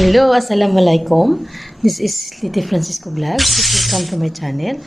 Hello, Assalamualaikum. This is Liti Francisco Vlogs. Welcome to my channel.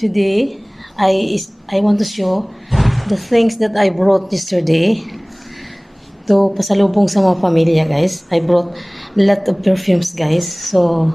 Today, I is I want to show the things that I brought yesterday to pasalubong sa mga pamilya, guys. I brought a lot of perfumes, guys. So,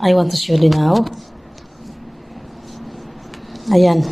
I want to show you now. Ayan.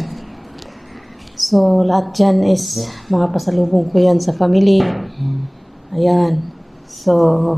So, lahat dyan is mga pasalubong ko yan sa family. Ayan. So,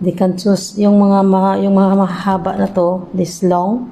they can choose yung mga, mga yung mga mahaba na to, this long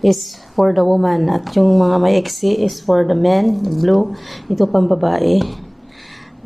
is for the woman at yung mga may eksi is for the men, blue, ito pang babae.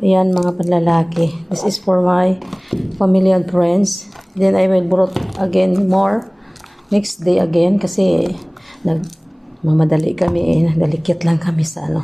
Ayan mga panlalaki. This is for my family and friends. Then I will brought again more next day again kasi nag mamadali kami eh, dalikit lang kami sa ano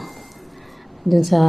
dun sa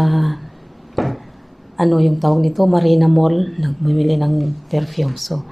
ano yung tawag nito, Marina Mall, nagmimili ng perfume. So,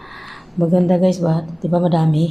maganda guys ba? Di ba madami?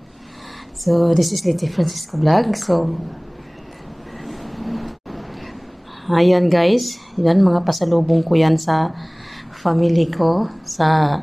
So, this is Liti Francisco Vlog. So, ayan guys. Yan, mga pasalubong ko yan sa family ko, sa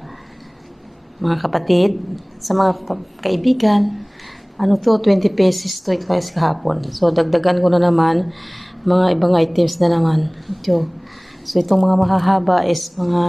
mga kapatid, sa mga kaibigan. Ano to, 20 pesos to guys kahapon. So, dagdagan ko na naman mga ibang items na naman. Ito, So, itong mga mahahaba is mga,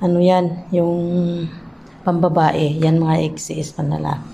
ano yan, yung pambabae. Yan mga is panlalaki.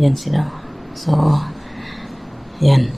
Yan sila. So, yan.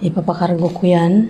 Ipapakargo ko yan.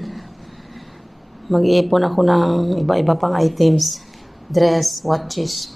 Mag-iipon ako ng iba-iba pang items. Dress, watches,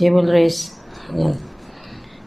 jewelries. Yan.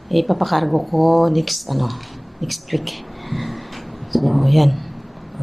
Ipapakargo ko next, ano, next week. So, yan.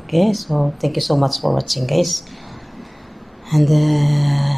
Okay, so thank you so much for watching guys and uh,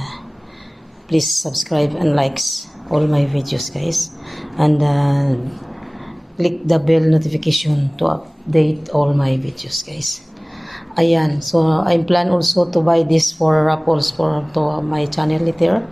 please subscribe and likes all my videos guys. And uh, click the bell notification to update all my videos guys. Ayan. So I plan also to buy this for raffles for to my channel later.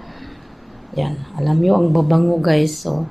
Yan alam nyo ang babango guys. So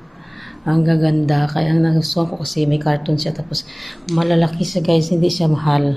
ang gaganda. Kaya ang nagustuhan ko kasi may cartoon siya. Tapos malalaki siya guys. Hindi siya mahal.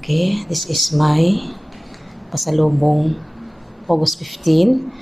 Okay. This is my pasalubong August 15.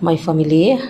My family,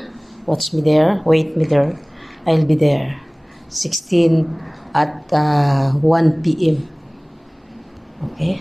watch me there, wait me there. I'll be there. 16 at uh, 1 p.m. Okay?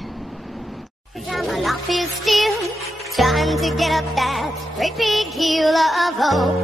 Trying to get up that great big hill of hope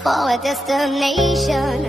for a destination.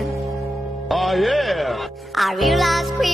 Oh yeah! I realize quick